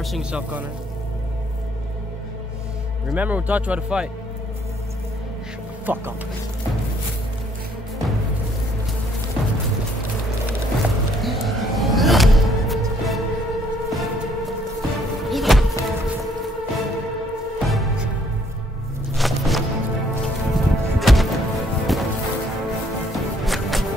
embarrassing yourself, Connor. Remember, we taught you how to fight. Shut the fuck up.